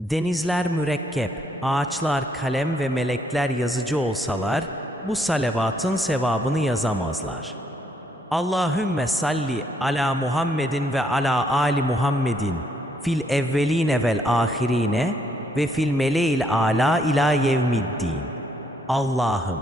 Denizler mürekkep, ağaçlar kalem ve melekler yazıcı olsalar, bu salavatın sevabını yazamazlar. Allahümme salli ala Muhammedin ve ala ali Muhammedin fil evveline vel ahirine ve fil meleil ala ila yevmiddin. Allah'ım,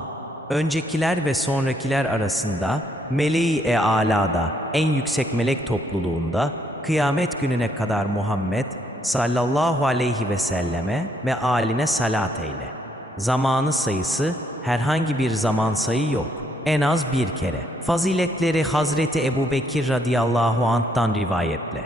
öncekiler ve sonrakiler arasında, meleği e alada, en yüksek melek topluluğunda, kıyamet gününe kadar Muhammed sallallahu aleyhi ve selleme ve aline salat eyle. Zamanı sayısı herhangi bir zaman sayı yok. En az bir kere. Faziletleri Hazreti Ebu Bekir radıyallahu anh'tan rivayetle.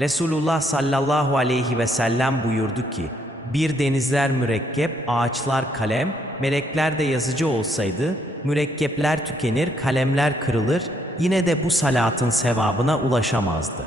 Resulullah sallallahu aleyhi ve sellem buyurdu ki, bir denizler mürekkep, ağaçlar kalem, melekler de yazıcı olsaydı, mürekkepler tükenir, kalemler kırılır, yine de bu salatın sevabına ulaşamazdı.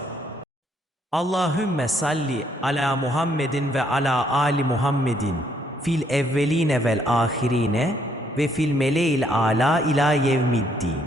Allahümme salli ala Muhammedin ve ala ali Muhammedin fil evveline vel ahirine ve fil meleil ala ila yevmiddin.